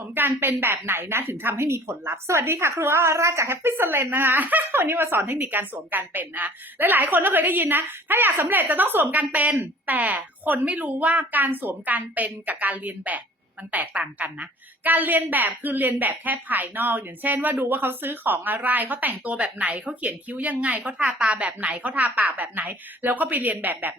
ผมการเป็นแบบไหนนะถึงทำให้มีผลลัพธ์ สวัสดีค่ะครูอ้อราจากแฮปปี้ l เลนนะคะวันนี้มาสอนเทคนิคการสวมการเป็นนะหลายๆ คนก็เคยได้ยินนะ ถ้าอยากสำเร็จจะต้องสวมการเป็น แต่คนไม่รู้ว่าการสวมการเป็นกับการเรียนแบบมันแตกต่างกันนะ การเรียนแบบคือเรียนแบบแค่ภายนอก อย่างเช่นว่าดูว่าเขาซื้อของอะไรเขาแต่งตัวแบบไหนเขาเขียนคิ้วยังไงเขาทาตาแบบไหนเขาทาปากแบบไหน แล้วก็ไปเรียนแบบแบบ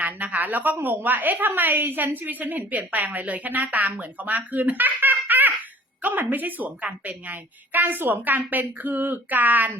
นั้นนะคะ แล้วก็งงว่า เอ๊ะทำไมฉันชีวิตฉันไม่เห็นเปลี่ยนแปลงอะไรเลยแค่หน้าตาเหมือนเขามากขึ้น ไม่ใช่สวมการเป็นไง การสวมการเป็นคือการ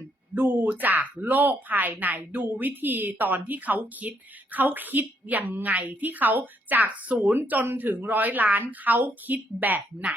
ดูจากโลกภายใน ดูวิธีตอนที่เขาคิด เขาคิดยังไงที่เขาจากศูนย์จนถึงร้อยล้านเขาคิดแบบไหน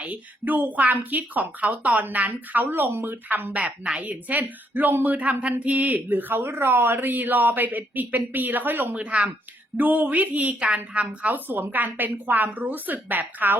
ดูความคิดของเขาตอนนั้น เขาลงมือทำแบบไหนอย่างเช่น ลงมือทำทันที หรือเขารอรีรอไปเป็นอีกเป็นปีแล้วค่อยลงมือทำดูวิธีการทำเขาสวมการเป็นความรู้สึกแบบเขา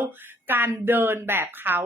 การเดินแบบเขา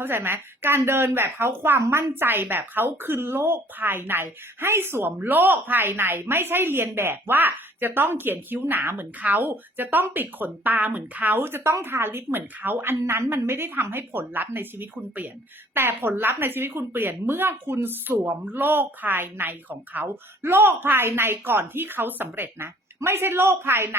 เข้าใจไหมการเดินแบบเขาความมั่นใจแบบเขาคือโลกภายใน ให้สวมโลกภายในไม่ใช่เรียนแบบว่าจะต้องเขียนคิ้วหนาเหมือนเขา จะต้องติดขนตาเหมือนเขา จะต้องทาลิปเหมือนเขา อันนั้นมันไม่ได้ทำให้ผลลัพธ์ในชีวิตคุณเปลี่ยน แต่ผลลัพธ์ในชีวิตคุณเปลี่ยนเมื่อคุณสวมโลกภายในของเขา โลกภายในก่อนที่เขาสำเร็จนะ ไม่ใช่โลกภายใน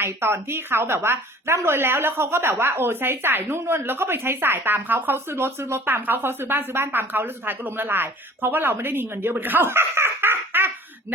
ตอนที่เขาแบบว่าร่ำรวยแล้วแล้วเขาก็แบบว่าโอ้ใช้จ่ายนู่นนู่นแล้วก็ไปใช้จ่ายตามเขาเขาซื้อรถซื้อรถตามเขาเขาซื้อบ้านซื้อบ้านตามเขาแล้วสุดท้ายก็ล้มละลาย เพราะว่าเราไม่ได้มีเงินเยอะเหมือนเขา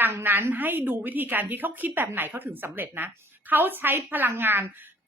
ดังนั้นให้ดูวิธีการที่เขาคิดแบบไหนเขาถึงสำเร็จนะเขาใช้พลังงาน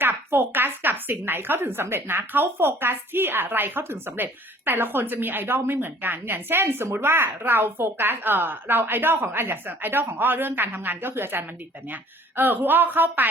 กับโฟกัสกับสิ่งไหนเขาถึงสำเร็จนะเขาโฟกัสที่อะไรเขาถึงสำเร็จ แต่ละคนจะมีไอดอลไม่เหมือนกัน อย่างเช่น สมมุติว่าเราโฟกัสเอ่อเราไอดอลของอันอย่างไอดอลของอ้อเรื่องการทำงานก็คืออาจารย์บัณฑิตแบบเนี้ยเออครูอ้อเข้าไป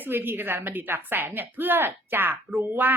SVP กับอาจารย์บัณฑิตหลักแสนเนี่ยเพื่อจะรู้ว่า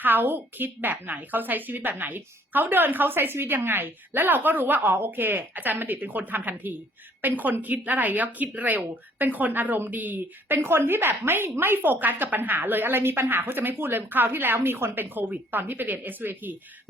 เขาคิดแบบไหนเขาใช้ชีวิตแบบไหน เขาเดินเขาใช้ชีวิตยังไง แล้วเราก็รู้ว่าอ๋อโอเค อาจารย์บัณฑิตเป็นคนทำทันที เป็นคนคิดอะไรแล้วคิดเร็ว เป็นคนอารมณ์ดี เป็นคนที่แบบไม่ไม่โฟกัสกับปัญหาเลยอะไรมีปัญหาเขาจะไม่พูดเลยคราวที่แล้วมีคนเป็นโควิด ตอนที่ไปเรียน SVP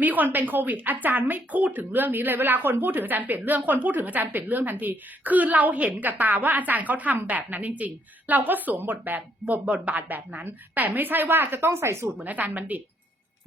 มีคนเป็นโควิด อาจารย์ไม่พูดถึงเรื่องนี้เลยเวลาคนพูดถึงอาจารย์เปลี่ยนเรื่องคนพูดถึงอาจารย์เปลี่ยนเรื่องทันที คือเราเห็นกับตาว่าอาจารย์เขาทำแบบนั้นจริง ๆ เราก็สวมบทแบบบทบทบาทแบบนั้น แต่ไม่ใช่ว่าจะต้องใส่สูตรเหมือนอาจารย์บัณฑิต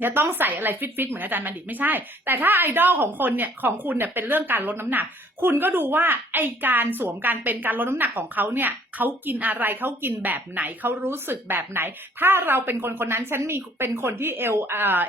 จะต้องใส่อะไรฟิตฟิตๆเหมือนอาจารย์บัณฑิตไม่ใช่ แต่ถ้าไอดอลของคนเนี่ยของคุณเนี่ยเป็นเรื่องการลดน้ำหนัก คุณก็ดูว่าไอการสวมการเป็นการลดน้ำหนักของเขาเนี่ยเขากินอะไรเขากินแบบไหนเขารู้สึกแบบไหน ถ้าเราเป็นคนคนนั้นฉันมีเป็นคนที่เอล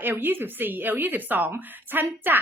เอลยี่สิบสี่เอลยี่สิบสองฉันจะ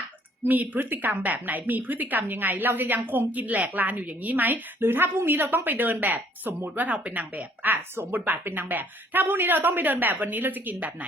มีพฤติกรรมแบบไหน มีพฤติกรรมยังไง เราจะยังคงกินแหลกลานอยู่อย่างนี้ไหม หรือถ้าพรุ่งนี้เราต้องไปเดินแบบสมมุติว่าเราเป็นนางแบบ อะสวมบทบาทเป็นนางแบบ ถ้าพรุ่งนี้เราต้องไปเดินแบบวันนี้เราจะกินแบบไหน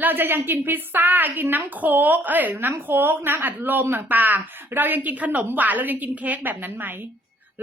เราจะยังกินพิซซ่ากินน้ำโค้กเอ้ยน้ำโค้กน้ำอัดลมต่างๆ เรายังกินขนมหวานเรายังกินเค้กแบบนั้นไหม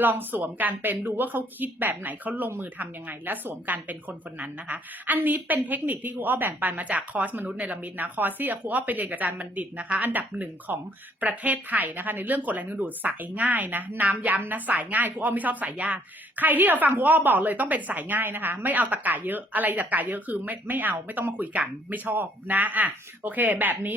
ลองสวมการเป็นดูว่าเขาคิดแบบไหนเขาลงมือทำยังไง และสวมการเป็นคนคนนั้นนะคะ อันนี้เป็นเทคนิคที่ครูอ้อแบ่งปันมาจากคอร์สมนุษย์ในละมิดนะคอร์สที่ครูอ้อไปเรียนกับอาจารย์บัณฑิตนะคะ อันดับหนึ่งของประเทศไทยนะคะ ในเรื่องกฎแรงดึงดูดสายง่ายนะน้ำย้ำนะสายง่ายครูอ้อไม่ชอบสายยากใครที่เราฟังครูอ้อบอกเลยต้องเป็นสายง่ายนะคะ ไม่เอาตะกายเยอะอะไรตะกาเยอะคือไม่ไม่เอาไม่ต้องมาคุยกันไม่ชอบนะอะโอเค แบบนี้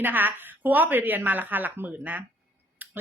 นะคะครูอ้อไปเรียนมาราคาหลักหมื่นนะ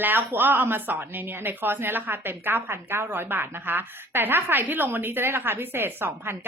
แล้วครูอ้อเอามาสอนในเนี้ยในคอร์สเนี้ยราคาเต็ม 9,900 บาทนะคะ แต่ถ้าใครที่ลงวันนี้จะได้ราคาพิเศษ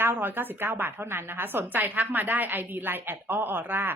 2,999 บาทเท่านั้นนะคะ สนใจทักมาได้ ID line at all aura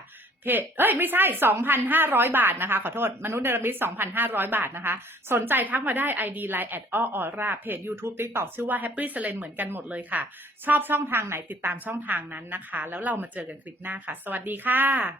เพจเอ้ย ไม่ใช่ 2,500 บาทนะคะ ขอโทษ มนุษย์เนรมิต2,500 บาทนะคะ สนใจทักมาได้ ID line at all aura เพจ YouTube TikTok ชื่อว่า Happy s l e n เหมือนกันหมดเลยค่ะ ชอบช่องทางไหนติดตามช่องทางนั้นนะคะ แล้วเรามาเจอกันคลิปหน้าค่ะ สวัสดีค่ะ